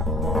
Müzik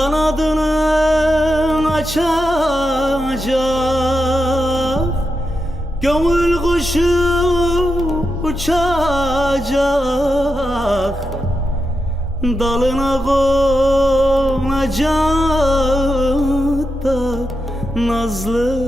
kanadını açacak. Gönül kuşu uçacak. Dalına konacak da Nazlı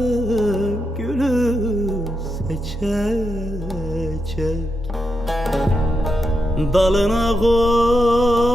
gülü seçecek. Dalına konacak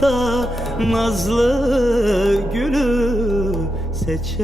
da Nazlı gülü seçecek.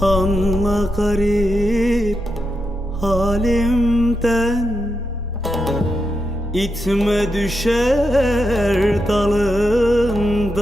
Anla garip halimden İtme düşer dalından.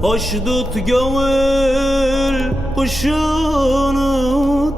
Hoş tut gönül kuşunu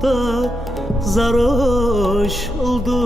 da Zaroş oldu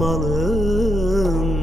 balından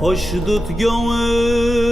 Hoş tut gönül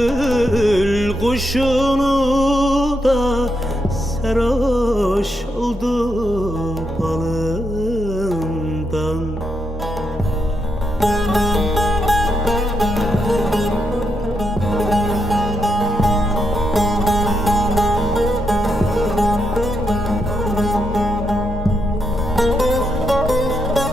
kuşunu da Seroş oldu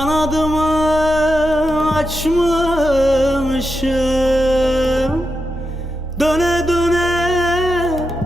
Kanadımı açmışım. Döne döne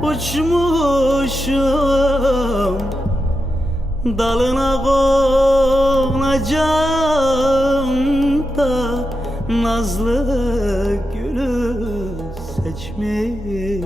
uçmuşum. Dalına konacağım da Nazlı gülü seçmişim.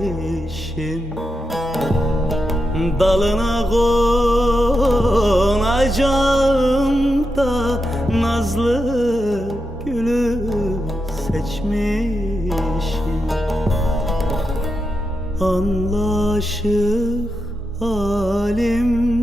Dalına konacağım da Nazlı gülü seçmişim. Anlaşık halimden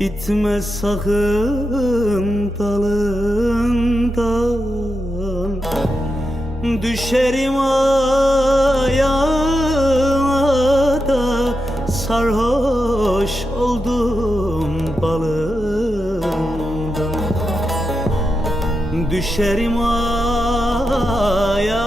İtme sakın dalından. Düşerim ayağına balından Düşerim ayağına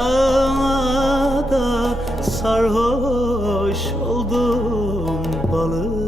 da Sarhoş oldum balından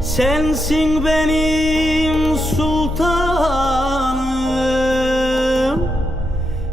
Sensin benim sultanım.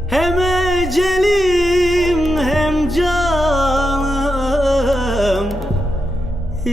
Hem ecelim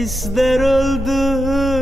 İster öldür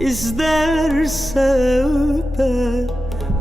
ister sev de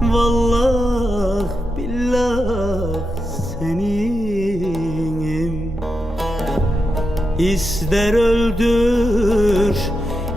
Vallah billah seninim. İster öldür,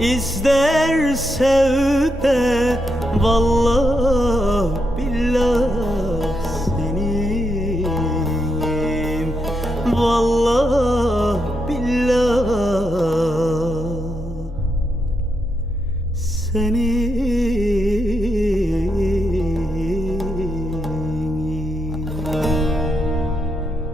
ister sev de Vallah billah senin